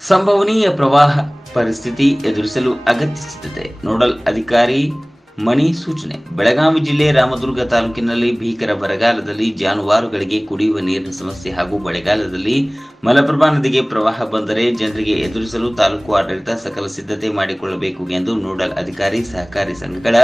ಸಂಭವನೀಯ ಪ್ರವಾಹ ಪರಿಸ್ಥಿತಿ ಎದುರಿಸಲು ಅಗತ್ಯ ಸಿದ್ಧತೆ ನೋಡಲ್ ಅಧಿಕಾರಿ ಮಣಿ ಸೂಚನೆ. ಬೆಳಗಾವಿ ಜಿಲ್ಲೆ ರಾಮದುರ್ಗ ತಾಲೂಕಿನಲ್ಲಿ ಭೀಕರ ಬರಗಾಲದಲ್ಲಿ ಜಾನುವಾರುಗಳಿಗೆ ಕುಡಿಯುವ ನೀರಿನ ಸಮಸ್ಯೆ ಹಾಗೂ ಮಳೆಗಾಲದಲ್ಲಿ ಮಲಪ್ರಭಾ ನದಿಗೆ ಪ್ರವಾಹ ಬಂದರೆ ಜನರಿಗೆ ಎದುರಿಸಲು ತಾಲೂಕು ಆಡಳಿತ ಸಕಲ ಸಿದ್ಧತೆ ಮಾಡಿಕೊಳ್ಳಬೇಕು ಎಂದು ನೋಡಲ್ ಅಧಿಕಾರಿ ಸಹಕಾರಿ ಸಂಘಗಳ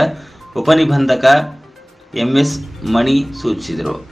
ಉಪನಿಬಂಧಕ ಎಂಎಸ್ ಮಣಿ ಸೂಚಿಸಿದರು.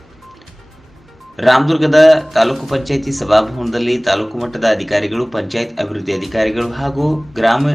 ರಾಮದುರ್ಗದ ತಾಲೂಕು ಪಂಚಾಯಿತಿ ಸಭಾಭವನದಲ್ಲಿ ತಾಲೂಕು ಮಟ್ಟದ ಅಧಿಕಾರಿಗಳು, ಪಂಚಾಯತ್ ಅಭಿವೃದ್ಧಿ ಅಧಿಕಾರಿಗಳು ಹಾಗೂ ಗ್ರಾಮ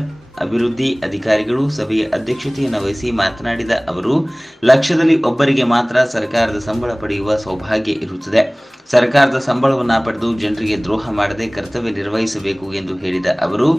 ಅಭಿವೃದ್ಧಿ ಅಧಿಕಾರಿಗಳು ಸಭೆಯ ಅಧ್ಯಕ್ಷತೆಯನ್ನು ವಹಿಸಿ ಮಾತನಾಡಿದ ಅವರು, ಲಕ್ಷದಲ್ಲಿ ಒಬ್ಬರಿಗೆ ಮಾತ್ರ ಸರ್ಕಾರದ ಸಂಬಳ ಪಡೆಯುವ ಸೌಭಾಗ್ಯ ಇರುತ್ತದೆ. ಸರ್ಕಾರದ ಸಂಬಳವನ್ನು ಪಡೆದು ಜನರಿಗೆ ದ್ರೋಹ ಮಾಡದೆ ಕರ್ತವ್ಯ ನಿರ್ವಹಿಸಬೇಕು ಎಂದು ಹೇಳಿದ ಅವರು,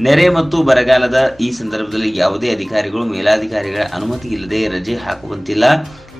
ನೆರೆ ಮತ್ತು ಬರಗಾಲದ ಈ ಸಂದರ್ಭದಲ್ಲಿ ಯಾವುದೇ ಅಧಿಕಾರಿಗಳು, ಮೇಲಾಧಿಕಾರಿಗಳ ಅನುಮತಿ ಇಲ್ಲದೆ ರಜೆ ಹಾಕುವಂತಿಲ್ಲ.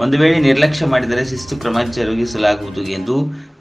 ಒಂದು ವೇಳೆ ನಿರ್ಲಕ್ಷ್ಯ ಮಾಡಿದರೆ ಶಿಸ್ತು ಕ್ರಮ ಜರುಗಿಸಲಾಗುವುದು ಎಂದು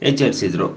ಎಚ್ಚರಿಸಿದರು.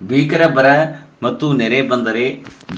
ಭೀಕರ ಬರ ಮತ್ತು ನೆರೆ ಬಂದರೆ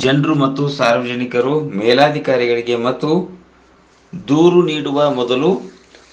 ಜನರು ಮತ್ತು ಸಾರ್ವಜನಿಕರು, ಮೇಲಾಧಿಕಾರಿಗಳಿಗೆ ಮತ್ತು ದೂರು ನೀಡುವ ಮೊದಲು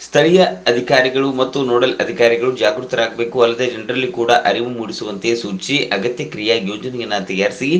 ಸ್ಥಳೀಯ ಅಧಿಕಾರಿಗಳು ಮತ್ತು ನೋಡಲ್ ಅಧಿಕಾರಿಗಳು ಜಾಗೃತರಾಗಬೇಕು. ಅಲ್ಲದೆ ಜನರಲ್ಲಿ ಕೂಡ ಅರಿವು ಮೂಡಿಸುವಂತೆ ಸೂಚಿಸಿ ಅಗತ್ಯ ಕ್ರಿಯಾ ಯೋಜನೆಯನ್ನು ತಯಾರಿಸಿ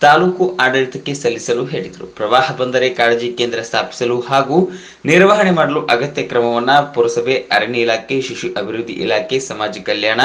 ತಾಲೂಕು ಆಡಳಿತಕ್ಕೆ ಸಲ್ಲಿಸಲು ಹೇಳಿದರು. ಪ್ರವಾಹ ಬಂದರೆ ಕಾಳಜಿ ಕೇಂದ್ರ ಸ್ಥಾಪಿಸಲು ಹಾಗೂ ನಿರ್ವಹಣೆ ಮಾಡಲು ಅಗತ್ಯ ಕ್ರಮವನ್ನ ಪುರಸಭೆ ಅರಣ್ಯ ಇಲಾಖೆ, ಶಿಶು ಅಭಿವೃದ್ಧಿ ಇಲಾಖೆ, ಸಮಾಜ ಕಲ್ಯಾಣ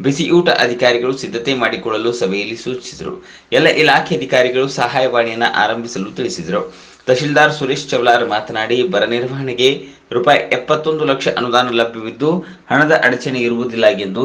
ಬಿಸಿಯೂಟ ಅಧಿಕಾರಿಗಳು ಸಿದ್ಧತೆ ಮಾಡಿಕೊಳ್ಳಲು ಸಭೆಯಲ್ಲಿ ಸೂಚಿಸಿದರು. ಎಲ್ಲ ಇಲಾಖೆ ಅಧಿಕಾರಿಗಳು ಸಹಾಯವಾಣಿಯನ್ನು ಆರಂಭಿಸಲು ತಿಳಿಸಿದರು. ತಹಶೀಲ್ದಾರ್ ಸುರೇಶ್ ಚವ್ಲಾರ್ ಮಾತನಾಡಿ, ಬರ ನಿರ್ವಹಣೆಗೆ ರೂಪಾಯಿ ಎಪ್ಪತ್ತೊಂದು ಲಕ್ಷ ಅನುದಾನ ಲಭ್ಯವಿದ್ದು ಹಣದ ಅಡಚಣೆ ಇರುವುದಿಲ್ಲ ಎಂದು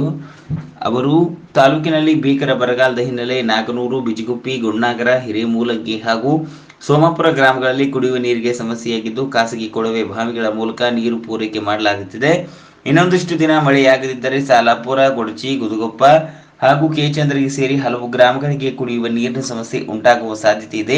ಅವರು, ತಾಲೂಕಿನಲ್ಲಿ ಭೀಕರ ಬರಗಾಲದ ಹಿನ್ನೆಲೆ ನಾಗನೂರು, ಬಿಜಿಗುಪ್ಪಿ ಗುಣ್ಣಾಗರ ಹಿರೇಮೂಲಗಿ ಹಾಗೂ ಸೋಮಾಪುರ ಗ್ರಾಮಗಳಲ್ಲಿ ಕುಡಿಯುವ ನೀರಿಗೆ ಸಮಸ್ಯೆಯಾಗಿದ್ದು, ಖಾಸಗಿ ಕೊಳವೆ ಬಾವಿಗಳ ಮೂಲಕ ನೀರು ಪೂರೈಕೆ ಮಾಡಲಾಗುತ್ತಿದೆ. ಇನ್ನೊಂದಿಷ್ಟು ದಿನ ಮಳೆಯಾಗದಿದ್ದರೆ ಸಾಲಾಪುರ ಗೊಡಚಿ, ಗುದುಗೊಪ್ಪ ಹಾಗೂ ಕೆಚಂದ್ರಿಗೆ ಸೇರಿ ಹಲವು ಗ್ರಾಮಗಳಿಗೆ ಕುಡಿಯುವ ನೀರಿನ ಸಮಸ್ಯೆ ಉಂಟಾಗುವ ಸಾಧ್ಯತೆ ಇದೆ.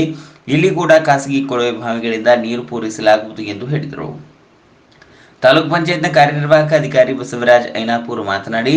ಇಲ್ಲಿ ಕೂಡ ಖಾಸಗಿ ಕೊಳವೆ ಬಾವಿಗಳಿಂದ ನೀರು ಪೂರೈಸಲಾಗುವುದು ಎಂದು ಹೇಳಿದರು. ತಾಲೂಕ್ ಪಂಚಾಯತ್ನ ಕಾರ್ಯನಿರ್ವಾಹಕ ಅಧಿಕಾರಿ ಬಸವರಾಜ್ ಐನಾಪುರ್ ಮಾತನಾಡಿ,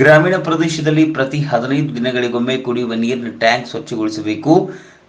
ಗ್ರಾಮೀಣ ಪ್ರದೇಶದಲ್ಲಿ ಪ್ರತಿ ಹದಿನೈದು ದಿನಗಳಿಗೊಮ್ಮೆ ಕುಡಿಯುವ ನೀರಿನ ಟ್ಯಾಂಕ್ ಸ್ವಚ್ಛಗೊಳಿಸಬೇಕು.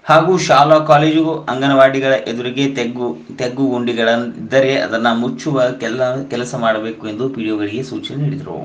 ಹಾಗೂ ಶಾಲಾ ಕಾಲೇಜು ಅಂಗನವಾಡಿಗಳ ಎದುರಿಗೆ ತೆಗ್ಗು ತೆಗ್ಗು ಗುಂಡಿಗಳಿದ್ದರೆ ಅದನ್ನು ಮುಚ್ಚುವ ಕೆಲ, ಕೆಲಸ ಮಾಡಬೇಕು ಎಂದು ಪಿಡಿಒಗಳಿಗೆ ಸೂಚನೆ ನೀಡಿದರು.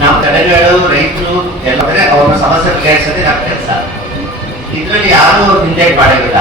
ನಮ್ಮ ಕಡೆಗಳು ರೈತರು ಸಮಸ್ಯೆ ಬಗೆಹರಿಸೋದೇ ನಮ್ಮ ಕೆಲಸ. ಇದರಲ್ಲಿ ಯಾರು ಹಿಂದೆ ಮಾಡೋದಿಲ್ಲ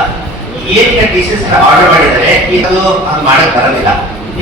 ಏನೀಗ ಟಿ ಸಿ ಆರ್ಡರ್ ಮಾಡಿದರೆ ಇದು ಅದು ಮಾಡಕ್ ಬರೋದಿಲ್ಲ.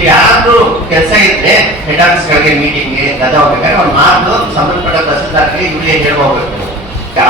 ಯಾರಾದ್ರೂ ಕೆಲಸ ಇದ್ರೆ ಹೆಡ್ ಆಫೀಸ್ಗಳಿಗೆ ಮೀಟಿಂಗ್ ಗದ ಹೋಗ್ಬೇಕಾದ್ರೆ ಅವ್ರು ಮಾತು ಸಂಬಂಧಪಟ್ಟ ತಹಸೀಲ್ದಾರ್ಗೆ ಇವ್ರಿಗೆ ಹೇಳ್ಬೋಗ್ಬೇಕು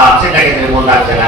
ಅಬ್ಸೆಂಟ್ ಆಗಿದ್ರೆ ಮೂರ್ನಾಲ್ಕು ಜನ.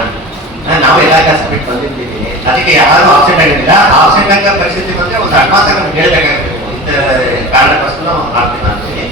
ನಾವು ಕೆಲಸ ಬಿಟ್ಟು ಬಂದಿದ್ದೀವಿ. ಅದಕ್ಕೆ ಯಾರು ಆಬ್ಸೆಂಟ್ ಆಗಿಲ್ಲ ಆಬ್ಸೆಂಟ್ ಆಗೋ ಪರಿಸ್ಥಿತಿ ಬಂದ್ರೆ ಒಂದು ಅಡ್ವಾನ್ಸ್ ಆಗಿ ನಮ್ಗೆ ಹೇಳ್ಬೇಕಾಗ್ತದೆ ಇಂಥ ಕಾರಣಕ್ಕೋಸ್ಕರ ನಾವು ಮಾಡ್ತೀವಿ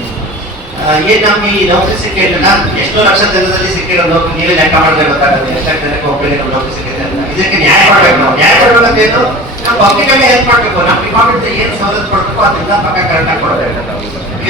ಆ, ಏನ್ ನಮ್ಗೆ ಈ ನೌಕರಿ ಸಿಕ್ಕಿಲ್ಲ ಎಷ್ಟೋ ಲಕ್ಷ ಜನದಲ್ಲಿ ಸಿಕ್ಕಿರೋ ನೌಕರಿ ನೀವೇ ಲೆಕ್ಕ ಮಾಡಿದ್ರೆ ಗೊತ್ತಾಗುತ್ತೆ. ಎಷ್ಟೋ ಜನಕ್ಕೆ ಒಬ್ಬರಿಗೆ ನೌಕರಿ ಸಿಕ್ಕಿದೆ ಇದಕ್ಕೆ ನ್ಯಾಯ ಮಾಡಬೇಕು ನಾವು. ನ್ಯಾಯ ಮಾಡ್ಬೇಕಂತ ಏನು ನಾವು ಪಬ್ಲಿಕ್ ಹೆಲ್ಪ್ ಮಾಡಬೇಕು. ನಮ್ಮ ಡಿಪಾರ್ಟ್ಮೆಂಟ್ ಏನು ಸವಲತ್ತು ಕೊಡ್ಬೇಕು ಅದರಿಂದ ಪಕ್ಕ ಕರೆಕ್ಟಾಗಿ ಕೊಡಬೇಕು.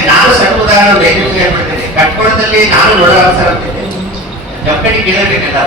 ನಾನು ಸಣ್ಣ ಉದಾಹರಣೆ ಐದು ಹೇಳ್ಬಿಡ್ತೀನಿ. ಕಟ್ಕೊಳದಲ್ಲಿ ನಾನು ನೋಡೋ ಸರ್ ಅಂತಿದ್ದೆ. ಕೇಳಬೇಕಲ್ಲ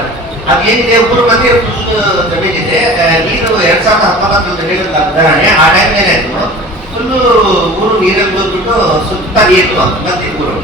ಅದೇನಿದೆ ಊರು ಮಂದಿ ಫುಲ್ ಜಮೀನಿದೆ ಆ, ನೀರು ಎರಡ್ ಸಾವಿರದ ಹತ್ತೊಂಬತ್ತು ಹೇಳಿದ ಉದಾಹರಣೆ. ಆ ಟೈಮ್ ಮೇಲೆ ಫುಲ್ಲು ಊರು ನೀರಲ್ಲಿ ಬಂದ್ಬಿಟ್ಟು ಸುತ್ತ ನೀರು ಮತ್ತೆ ಊರು.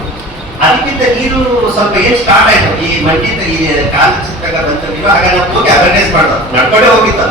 ಅದಕ್ಕಿಂತ ನೀರು ಸ್ವಲ್ಪ ಏನ್ ಸ್ಟಾರ್ಟ್ ಆಯ್ತು? ಈ ಕಾಲ ಆಗ ನಾವು ಹೋಗಿ ಅವೇರ್ನೆಸ್ ಮಾಡೋದು. ನಡ್ಕೊಂಡೇ ಹೋಗಿತ್ತು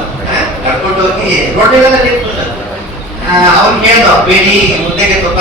ನಡ್ಕೊಂಡು ಹೋಗಿ ರೋಡ್ನೆಲ್ಲ ನೀರು ಅವ್ನು ಕೇಳ್ದ ಬೇಡಿ ಮುದ್ದೆಗೆ ತುಪ್ಪ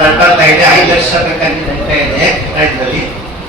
ನಡ್ಕೊಳ್ತಾ ಇದೆ. ಐದು ವರ್ಷ ರೂಪಾಯಿ ನಡೀತಾ ಇದೆ ರೈತರಲ್ಲಿ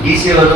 ಡಿ ಸಿ ಅವರು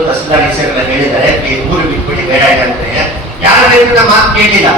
ಸಿ ಅವರೆಲ್ಲ ಹೇಳಿದ್ದಾರೆ. ಊರು ಬಿಟ್ಬಿಡಿ, ಬೇಡ ಇದೆ ಅಂತ ಯಾರ ರೈತರ ಮಾತು ಕೇಳಿಲ್ಲ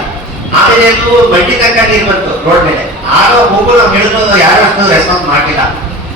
ಆಮೇಲೆ ಅದು ಮಂಡಿ ತನಕ ನೀರು ಬಂತು ರೋಡ್ ಮೇಲೆ. ಆಗ ಹೋಗು ನಾವು ಹೇಳಿದ್ರು ಯಾರು ಅಷ್ಟು ರೆಸ್ಪಾನ್ಸ್ ಮಾಡಿಲ್ಲ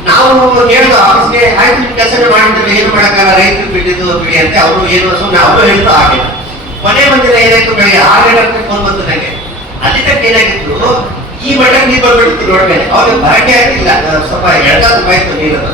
ನಾವು ಹೇಳಿದ್ರು ಆಫೀಸ್ಗೆ ಆಯ್ತು ಕೆಲಸ ಮಾಡಿದ್ರೆ, ಏನು ಮಾಡಕ್ಕಾಗಲ್ಲ, ರೈತರು ಬಿಟ್ಟಿದ್ದು ಬಿಡಿ ಅಂತ ಅವರು ಏನು ಸುಮ್ಮನೆ ಅವರು ಹೇಳಿದ್ರು ಆಗಿಲ್ಲ. ಕೊನೆ ಬಂದಿಲ್ಲ ಏನಾಯ್ತು ಬೆಳಿಗ್ಗೆ ಆರು ಗಂಟೆ ಫೋನ್ ಬಂತು ನನಗೆ ಅಲ್ಲಿ ತನಕ ಏನಾಗಿತ್ತು, ಈ ಮಟ್ಟಕ್ಕೆ ನೀರು ಬಂದ್ಬಿಡ್ತು ರೋಡ್ ಮೇಲೆ. ಅವ್ರಿಗೆ ಬರಕ್ಕೆ ಆಗ್ತಿಲ್ಲ ಸ್ವಲ್ಪ ಎಳ್ದಾದ್ರು ಬಾಯ್ತು ನೀರದು.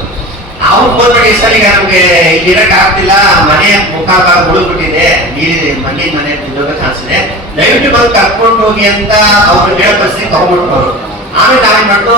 ನಾವು ಫೋನ್ ಮಾಡಿ ಸರ್ ಈಗ ನಮ್ಗೆ ಇಲ್ಲಿ ಇರಕ್ ಆಗ್ತಿಲ್ಲ, ಮನೆ ಮುಖ ಭಾಗ ಮುಳುಗ್ಬಿಟ್ಟಿದೆ. ನೀರಿದೆ ಮನೆ ಮನೆ ಬಿದ್ದೋಗ ಚಾನ್ಸ್ ಇದೆ ದಯವಿಟ್ಟು ಬಂದು ಕರ್ಕೊಂಡು ಹೋಗಿ ಅಂತ ಅವ್ರು ಹೇಳೋ ಪರಿಸ್ಥಿತಿ ತಗೊಂಡ್ಬಿಟ್ಟವರು ಆಮೇಲೆ ನಾವೇನ್ ಮಾಡ್ತು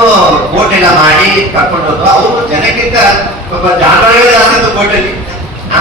ಬೋಟ್ ಎಲ್ಲ ಮಾಡಿ ಕರ್ಕೊಂಡು ಹೋದ್ರು. ಅವರು ಜನಕ್ಕಿಂತ ಒಬ್ಬ ಜಾನುವಾರುಗಳೇ ಜಾಸ್ತಿ ಬೋಟ್ ಅಲ್ಲಿ ಆ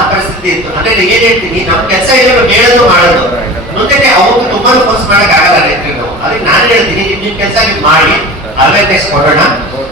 ಪರಿಸ್ಥಿತಿ ಏನ್ ಹೇಳ್ತೀನಿ, ನಮ್ ಕೆಲಸ ಏನು ಹೇಳೋದು ಮಾಡೋದು. ಮುಂದಕ್ಕೆ ಅವ್ರಿಗೆ ತುಂಬಾ ಫೋರ್ಸ್ ಮಾಡಕ್ ಆಗಲ್ಲ ರೈತರು ನಾವು. ಅದಕ್ಕೆ ನಾನು ಹೇಳ್ತೀನಿ, ನಿಮ್ ನಿಮ್ ಕೆಲಸ ಮಾಡಿ ಅವೇರ್ನೆಸ್ ಕೊಡೋಣ.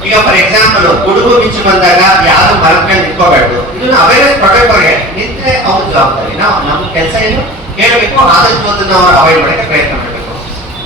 ಈಗ ಫಾರ್ ಎಕ್ಸಾಂಪಲ್ ಗುಡುಗು ಮಿಂಚು ಬಂದಾಗ ಯಾರು ಮರದ ಮೇಲೆ ನಿಂತ್ಕೋಬಾರ್ದು. ಇದನ್ನ ಅವೇರ್ನೆಸ್ ಕೊಡೋಕೆ ನಿಂತ್ರೆ ಅವ್ರ ಜವಾಬ್ದಾರಿ. ನಾವು ನಮ್ಮ ಕೆಲಸ ಏನು ಹೇಳಬೇಕು ಆದಷ್ಟು ಅದನ್ನ ನಾವು ಅವಾಯ್ಡ್ ಮಾಡಕ್ಕೆ ಪ್ರಯತ್ನ ಮಾಡಬೇಕು.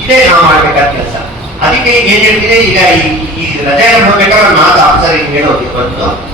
ಇದೇ ನಾವು ಮಾಡ್ಬೇಕಾದ ಕೆಲಸ. ಅದಕ್ಕೆ ಈಗ ಏನ್ ಹೇಳ್ತೀನಿ, ಈಗ ಈ- ರಜೆ ಹೋಗ್ಬೇಕಾದ್ರೆ ಮಾತು ಆಫೀಸರ್ ಹೇಳೋದು ಒಂದು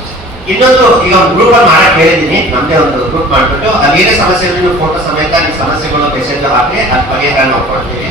ಇನ್ನೊಂದು ಈಗ ಗ್ರೂಪ್ ಅಲ್ಲಿ ಮಾಡಕ್ ಹೇಳಿದೀನಿ ನಮ್ದೇ ಒಂದು ಗ್ರೂಪ್ ಮಾಡ್ಬಿಟ್ಟು ಅಲ್ಲಿ ಏನೇ ಸಮಸ್ಯೆ ಇದ್ರೆ ನೀವು ಫೋಟೋ ಸಮೇತ ನಿಮ್ಮ ಸಮಸ್ಯೆಗಳು ಮೆಸೇಜ್ ಹಾಕಿ ಅದ್ ಪರಿಹಾರ ನಾವು ಕೊಡ್ತೀವಿ.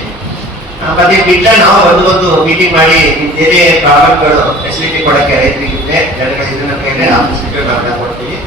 ಮತ್ತೆ ಬಿಡ್ಲ ನಾವು ಒಂದು ಒಂದು ಮೀಟಿಂಗ್ ಮಾಡಿ ಬೇರೆ ಪ್ರಾಬ್ಲಮ್ಗಳು ಫೆಸಿಲಿಟಿ ಕೊಡಕ್ಕೆ ರೈತರಿಗೆ ಜನಗಳಿಗೆ ಇದನ್ನ ನಾವು ಕೊಡ್ತೀವಿ.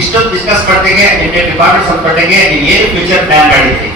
ಇಷ್ಟೊಂದು ಡಿಸ್ಕಸ್ ಪಟ್ಟಿಗೆ ನಿನ್ನೆ ಡಿಪಾರ್ಟ್ಮೆಂಟ್ ಸಂಪಟ್ಟಿಗೆ ನೀವು ಏನು ಫ್ಯೂಚರ್ ಪ್ಲಾನ್ ಮಾಡಿದ್ರಿ?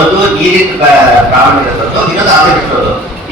ಒಂದು ನೀರಿನ ಪ್ರಾಬ್ಲಮ್ ಇರೋದು ಇನ್ನೊಂದು ಆಸೆ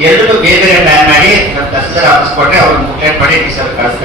ಎರಡೂ ಬೇರೆ ಬೇರೆ ಪ್ಲಾನ್ ಮಾಡಿ, ನಮ್ಮ ತಹಸೀಲ್ದಾರ್ ಆಫೀಸ್ ಕೊಟ್ಟರೆ ಅವ್ರು ಮುಕ್ಲೇಟ್ ಮಾಡಿ ಟೀಚರ್ ಕಳಿಸ್ತಾರೆ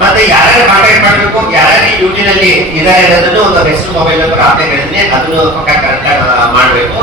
ಮತ್ತೆ ಯಾರ್ಯಾರು ಕಾಂಟ್ಯಾಕ್ಟ್ ಮಾಡಬೇಕು, ಯಾರ್ಯಾರು ಡ್ಯೂಟಿನಲ್ಲಿ ಇದಾರೆ ಅನ್ನೋದನ್ನು ಒಂದು ಹೆಸರು ಮೊಬೈಲ್ ನಂಬರ್ ಆಪ್ ಹೇಳಿದ್ರೆ ಅದನ್ನು ಪಕ್ಕ ಕರೆಕ್ಟ್ ಮಾಡಬೇಕು.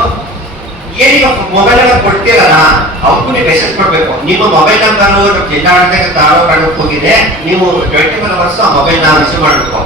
ಏನೀಗ ಮೊಬೈಲ್ ನಂಬರ್ ಕೊಡ್ತೀರಲ್ಲ, ಅವ್ರಿಗೂ ನೀವು ಮೆಸೇಜ್ ಕೊಡಬೇಕು. ನಿಮ್ಮ ಮೊಬೈಲ್ ನಂಬರ್ ನಮ್ಮ ಜಿಲ್ಲಾಡಳಿತಕ್ಕೆ ತಾಲೂಕು ಹೋಗಿದೆ, ನೀವು ಟ್ವೆಂಟಿ ಫೋರ್ ಅವರ್ಸ್ ಆ ಮೊಬೈಲ್ ನಂಬರ್ ರಿಸೀವ್ ಮಾಡಬೇಕು.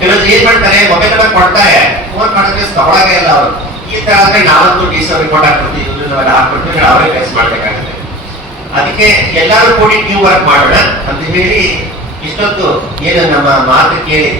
ಕೆಲವರು ಏನ್ ಮಾಡ್ತಾರೆ ಮೊಬೈಲ್ ನಂಬರ್ ಕೊಡ್ತಾರೆ. ಫೋನ್ ಮಾಡಿದ್ರೆ ತಗೊಳಗೆ ಇಲ್ಲ ಅವರು. ಈ ತರ ಆದ್ರೆ ನಾವಂತೂ ಡಿ ರಿಪೋರ್ಟ್ ಹಾಕ್ಬಿಡ್ತೀವಿ ಇವ್ರು ನಾವೆಲ್ಲ ಹಾಕ್ಬಿಟ್ಟು ಅವರೇ ಫೇಸ್ ಮಾಡ್ಬೇಕಾಗುತ್ತೆ. ಅದಕ್ಕೆ ಎಲ್ಲರೂ ಕೂಡಿ ನೀವು ವರ್ಕ್ ಮಾಡೋಣ ಅಂತ ಹೇಳಿ ಇಷ್ಟೊತ್ತು ಏನು ನಮ್ಮ ಮಾತು ಕೇಳಿ